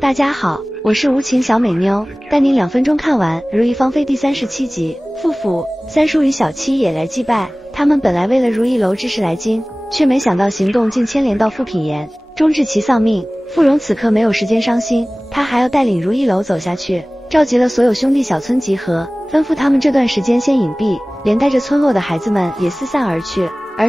大家好，我是无情小美妞，带您两分钟看完《如意芳菲》第三十七集。傅府三叔与小七也来祭拜，他们本来为了如意楼之事来京，却没想到行动竟牵连到傅品言，终致其丧命。傅荣此刻没有时间伤心，他还要带领如意楼走下去，召集了所有兄弟小村集合，吩咐他们这段时间先隐蔽，连带着村落的孩子们也四散而去。而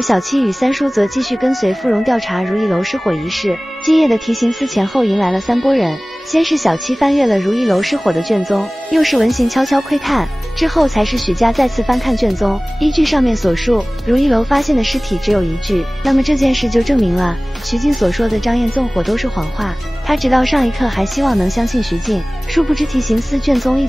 小七与三叔则继续跟随傅荣调查如意楼失火一事。今夜的提刑司前后迎来了三拨人，先是小七翻阅了如意楼失火的卷宗，又是文行悄悄窥探，之后才是许家再次翻看卷宗。依据上面所述，如意楼发现的尸体只有一具，那么这件事就证明了徐静所说的张燕纵火都是谎话。他直到上一刻还希望能相信徐静，殊不知提刑司卷宗一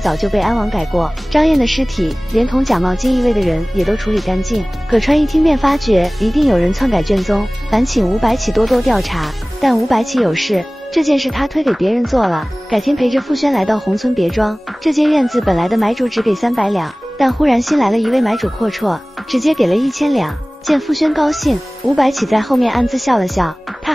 早就被安王改过，张燕的尸体连同假冒金衣卫的人也都处理干净。葛川一听便发觉一定有人篡改卷宗，烦请吴白起多多调查。但吴白起有事，这件事他推给别人做了，改天陪着傅轩来到宏村别庄。这间院子本来的买主只给三百两，但忽然新来了一位买主阔绰，直接给了一千两。见傅轩高兴，吴白起在后面暗自笑了笑。他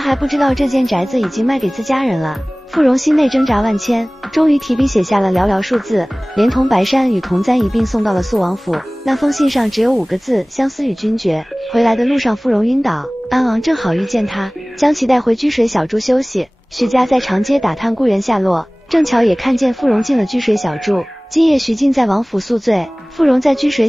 还不知道这间宅子已经卖给自家人了。傅荣心内挣扎万千，终于提笔写下了寥寥数字，连同白山与铜簪一并送到了肃王府。那封信上只有五个字：相思与君绝。回来的路上，傅荣晕倒，安王正好遇见他，将其带回居水小筑休息。徐家在长街打探顾源下落，正巧也看见傅荣进了居水小筑。今夜徐静在王府宿醉，傅荣在居水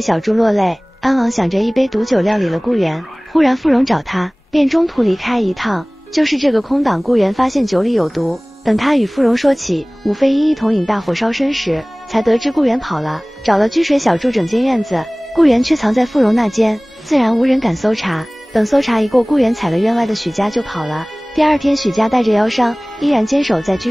小筑落泪。安王想着一杯毒酒料理了顾源，忽然傅荣找他。便中途离开一趟，就是这个空档。顾源发现酒里有毒，等他与傅荣说起，武飞一一同饮大火烧身时，才得知顾源跑了，找了居水小筑整间院子，顾源却藏在傅荣那间，自然无人敢搜查。等搜查一过，顾源踩了院外的许家就跑了。第二天，许家带着腰伤，依然坚守在居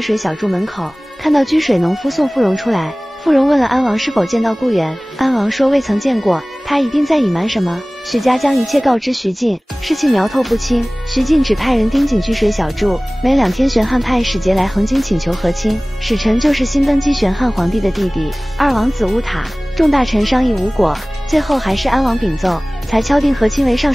水小筑门口，看到居水农夫送傅荣出来。傅荣问了安王是否见到顾源，安王说未曾见过，他一定在隐瞒什么。许家将一切告知徐静，事情苗头不清，徐静只派人盯紧居水小筑。没两天，玄汉派使节来横京请求和亲，使臣就是新登基玄汉皇帝的弟弟二王子乌塔。众大臣商议无果，最后还是安王禀奏，才敲定和亲为上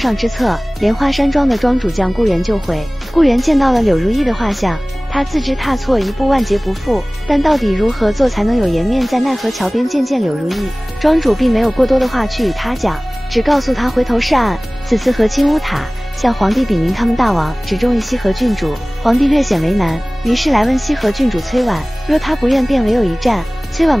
上之策。莲花山庄的庄主将顾源救回，顾源见到了柳如意的画像。他自知踏错一步万劫不复，但到底如何做才能有颜面在奈何桥边见见柳如意？庄主并没有过多的话去与他讲，只告诉他回头是岸。此次和亲乌塔向皇帝禀明他们大王只中意西河郡主，皇帝略显为难，于是来问西河郡主崔婉，若他不愿，便唯有一战。崔婉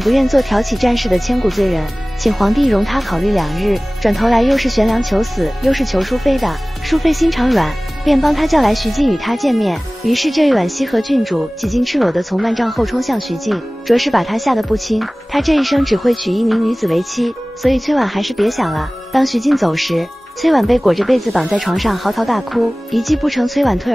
不愿做挑起战事的千古罪人，请皇帝容他考虑两日。转头来又是悬梁求死，又是求淑妃的，淑妃心肠软。便帮他叫来徐静与他见面。于是这一晚，西河郡主几经赤裸的从万丈后冲向徐静，着实把他吓得不轻。他这一生只会娶一名女子为妻，所以崔婉还是别想了。当徐静走时，崔婉被裹着被子绑在床上嚎啕大哭，一计不成，崔婉退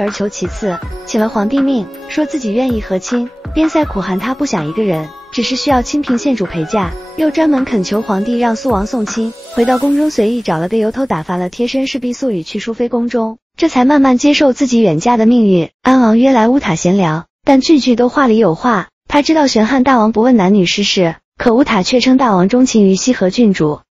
而求其次，请了皇帝命，说自己愿意和亲。边塞苦寒，他不想一个人，只是需要清平县主陪嫁，又专门恳求皇帝让肃王送亲。回到宫中，随意找了个由头，打发了贴身侍婢素雨去淑妃宫中。这才慢慢接受自己远嫁的命运。安王约来乌塔闲聊，但句句都话里有话。他知道玄汉大王不问男女之事，可乌塔却称大王钟情于西河郡主。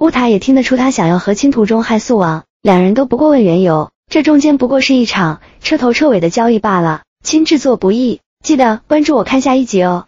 乌塔也听得出他想要和亲途中害肃王，两人都不过问缘由。这中间不过是一场彻头彻尾的交易罢了。亲制作不易，记得关注我看下一集哦。